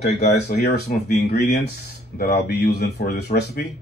Okay guys, so here are some of the ingredients that I'll be using for this recipe.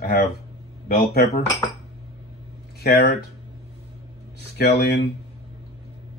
I have bell pepper, carrot, scallion,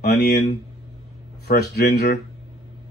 onion, fresh ginger,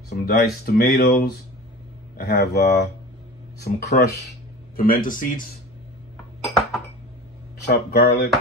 some diced tomatoes. I have uh, some crushed pimento seeds, chopped garlic,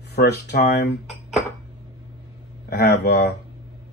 fresh thyme. I have uh,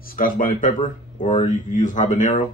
scotch bonnet pepper, or you can use habanero,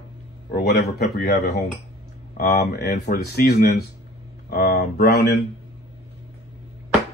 or whatever pepper you have at home. Um, and for the seasonings, um, browning. I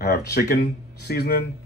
have chicken seasoning,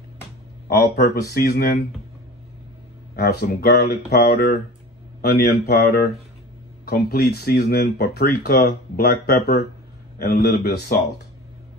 all-purpose seasoning. I have some garlic powder, onion powder, complete seasoning, paprika, black pepper, and a little bit of salt.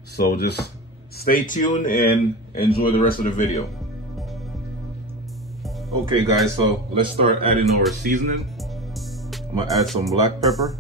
So just stay tuned and enjoy the rest of the video. Okay guys, so let's start adding our seasoning. I'm gonna add some black pepper.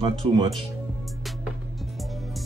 Not too much.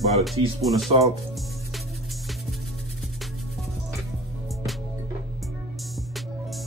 About a teaspoon of salt.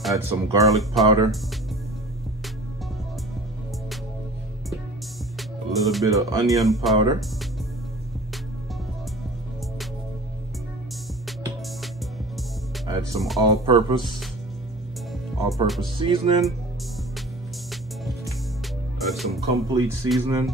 Add some garlic powder. A little bit of onion powder. Add some all-purpose, all-purpose seasoning. Add some complete seasoning.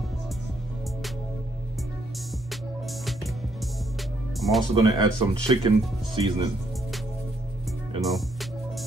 I'm also gonna add some chicken seasoning, you know,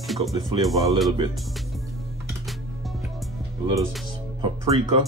kick up the flavor a little bit. A little paprika.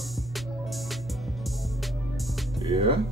Yeah.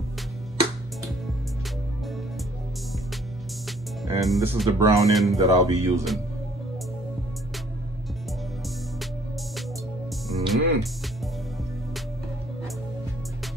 And this is the browning that I'll be using. Mm.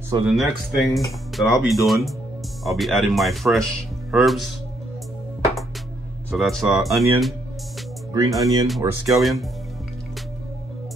So the next thing that I'll be doing, I'll be adding my fresh herbs. So that's uh, onion, green onion or scallion,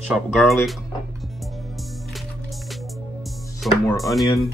chopped garlic, some more onion,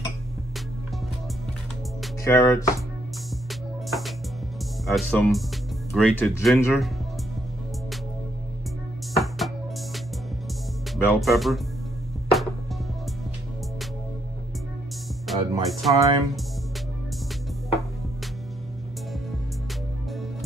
carrots, add some grated ginger, bell pepper, add my thyme,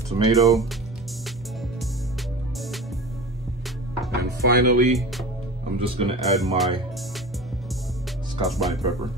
tomato, and finally, I'm just gonna add my scotch bonnet pepper.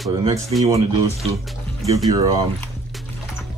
So the next thing you wanna do is to give your um,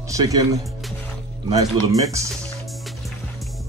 chicken a nice little mix,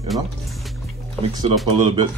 you know? Mix it up a little bit.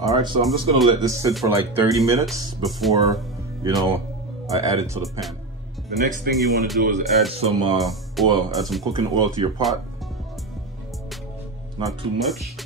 All right, so I'm just gonna let this sit for like 30 minutes before, you know, I add it to the pan. The next thing you wanna do is add some uh, oil, add some cooking oil to your pot. Not too much.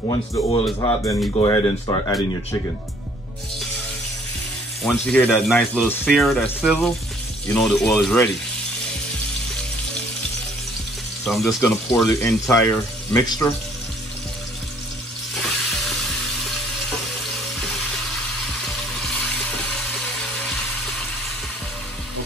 Once the oil is hot, then you go ahead and start adding your chicken. Once you hear that nice little sear, that sizzle, you know the oil is ready. So I'm just gonna pour the entire mixture.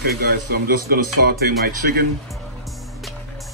Okay guys, so I'm just gonna saute my chicken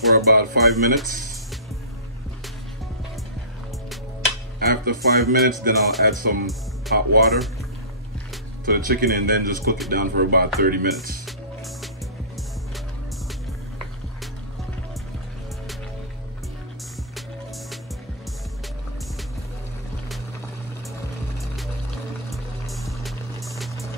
for about five minutes. After five minutes, then I'll add some hot water to the chicken and then just cook it down for about 30 minutes.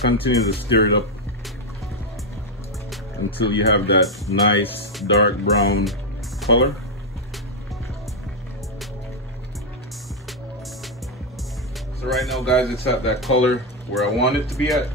Continue to stir it up until you have that nice dark brown color. So right now guys, it's at that color where I want it to be at.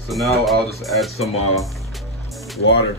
So now I'll just add some uh, water.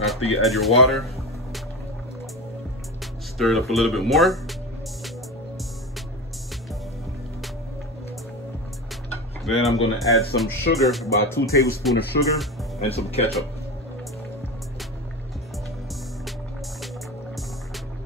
After you add your water, stir it up a little bit more. Then I'm gonna add some sugar, about two tablespoons of sugar and some ketchup.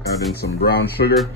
Add in some brown sugar.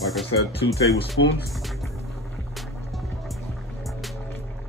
Like I said, two tablespoons.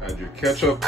Add your ketchup.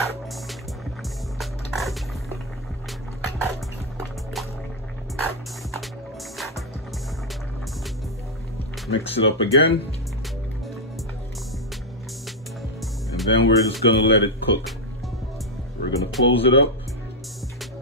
Mix it up again. Then we're just gonna let it cook. We're gonna close it up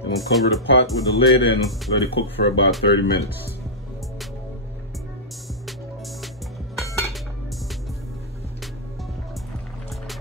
and we'll cover the pot with the lid and let it cook for about 30 minutes.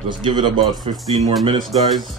Just give it about 15 more minutes, guys,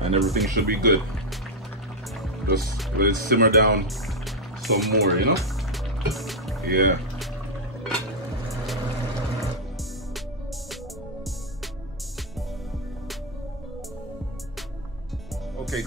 and everything should be good. Just let it simmer down some more, you know? Yeah.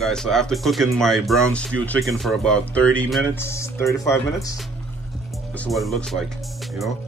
Guys, so after cooking my brown stew chicken for about 30 minutes, 35 minutes, this is what it looks like, you know?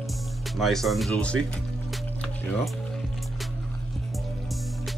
Nice and juicy, you know?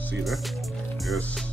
See that Yes,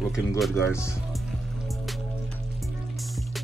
looking good guys.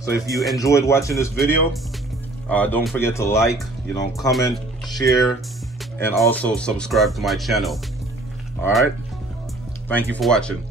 So if you enjoyed watching this video, uh, don't forget to like, you know, comment, share, and also subscribe to my channel. All right? Thank you for watching.